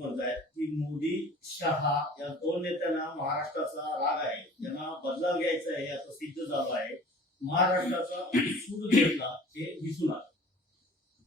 राऊत आहे की मोदी शहा या दोन नेत्यांना महाराष्ट्राचा राग आहे. त्यांना बदला घ्यायचा आहे असं सिद्ध झालं आहे. महाराष्ट्राचा सूर घेतला हे दिसून आलं.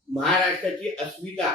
महाराष्ट्राची अस्मिता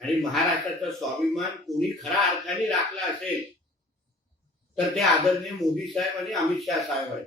आणि महाराष्ट्राचा स्वाभिमान कोणी खऱ्या अर्थाने राखला असेल तर ते आदरणीय मोदी साहेब आणि अमित शहा साहेब आहेत.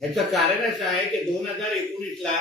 ह्याचं कारण असं आहे की दोन हजार एकोणीसला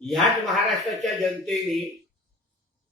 ह्याच महाराष्ट्राच्या जनतेने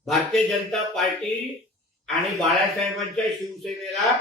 भारतीय जनता पार्टी आणि बाळासाहेबांच्या शिवसेनेला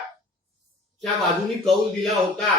च्या बाजूनी कौल दिला होता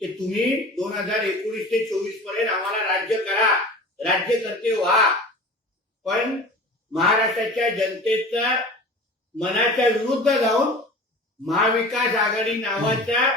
की तुम्ही दोन हजार एकोणीस ते चोवीसपर्यंत आम्हाला राज्य करा. राज्यकर्ते व्हा. पण महाराष्ट्राच्या जनतेचा मनाच्या विरुद्ध जाऊन महाविकास आघाडी नावाच्या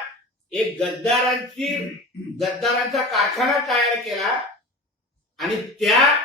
एक गद्दारांची गद्दारांचा कारखाना तयार केला आणि त्या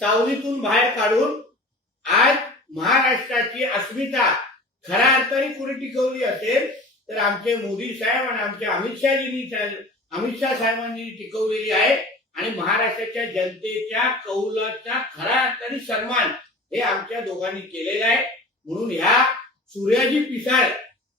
सावलीतून बाहेर काढून आज महाराष्ट्राची अस्मिता खऱ्या अर्थाने कुणी टिकवली असेल तर आमचे मोदी साहेब आणि आमचे अमित शहाजींनी अमित शहा साहेबांनी टिकवलेली आहे. आणि महाराष्ट्राच्या जनतेच्या कौलाचा खऱ्या अर्थाने सन्मान हे आमच्या दोघांनी केलेला आहे. म्हणून ह्या सूर्याजी पिसाळ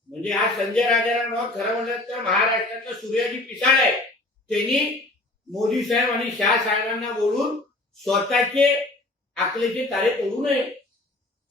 म्हणजे हा संजय राजाराम खरं म्हणलं तर महाराष्ट्राचा सूर्याजी पिसाळ आहे. त्यांनी मोदी साहेब आणि शाह साहेबांना बोलून स्वतःचे आकलेचे तारे तोडू नये.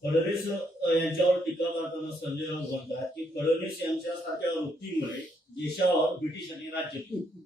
फडणवीस यांच्यावर टीका करताना संजय राऊत म्हणतात की फडणवीस यांच्यासारख्या वृत्तीमुळे देशावर ब्रिटिशांनी राज्य केलं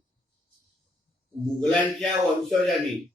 मुघलांच्या वंशजांनी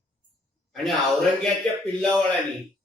आणि औरंग्याच्या पिल्लावळांनी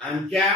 आमच्या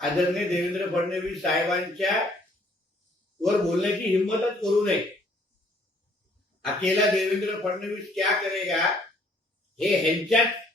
आदरणीय देवेंद्र फडणवीस साहेबांच्या वर बोलण्याची हिंमतच करू नये. अकेला देवेंद्र फडणवीस क्या करेगा? हे ह्यांच्याच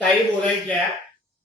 ताई बोलायच्या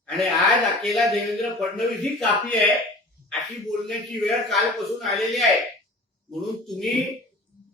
आणि आज अकेला देवेंद्र फडणवीस ही काफी आहे अशी बोलण्याची वेळ कालपासून आलेली आहे. म्हणून तुम्ही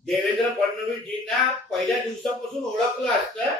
देवेंद्र फडणवीसजींना पहिल्या दिवसापासून ओळखलं असतं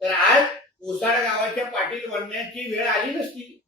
तर आज ओसाड गावाच्या पाटील बनण्याची वेळ आली नसती.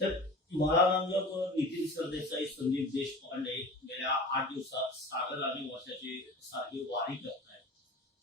तर महाराजांवर नितीन सरदेसाई संदीप देशपांडे गेल्या आठ दिवसात सागर आणि वर्षाची सारखी वारी करतायत.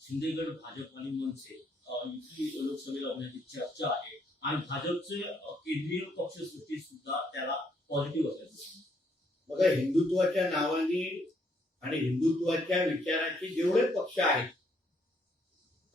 शिंदेगड भाजप आणि मनसे युती लोकसभेला होण्याची चर्चा आहे. आणि भाजपचे केंद्रीय पक्षसृष्टी सुद्धा त्याला पॉझिटिव्ह असल्याचं बघा हिंदुत्वाच्या नावाने आणि हिंदुत्वाच्या विचाराचे जेवढे पक्ष आहेत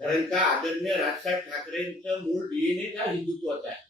कारण का आदरणीय राजसाहेब ठाकरेंचं मूळ डीएनए हा हिंदुत्वाचा आहे.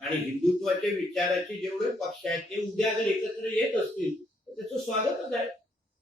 आणि हिंदुत्वाच्या विचाराचे जेवढे पक्ष आहेत ते उद्या जर एकत्र येत असतील तर त्याचं स्वागतच आहे.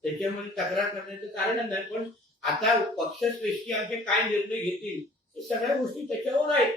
त्याच्यामध्ये तक्रार करण्याचं कारणच नाही पण आता पक्षश्रेष्ठी आमचे काय निर्णय घेतील सगळ्या गोष्टी त्याच्यावर आहेत.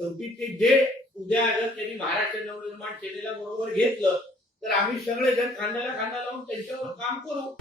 शेवटी ते जे उद्या जर त्यांनी महाराष्ट्र नवनिर्माण सेनेला बरोबर घेतलं तर आम्ही सगळे जण खांद्याला खांदा लावून त्यांच्यावर काम करू.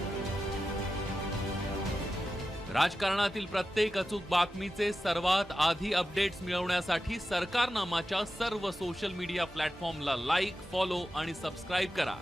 राजकारणातील प्रत्येक अचूक बातमीचे सर्वात आधी अपडेट्स मिळवण्यासाठी सरकारनामाच्या सर्व सोशल मीडिया प्लॅटफॉर्मला लाईक फॉलो आणि सबस्क्राईब करा.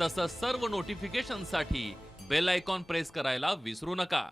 तसंच सर्व नोटिफिकेशनसाठी बेल आयकॉन प्रेस करायला विसरू नका.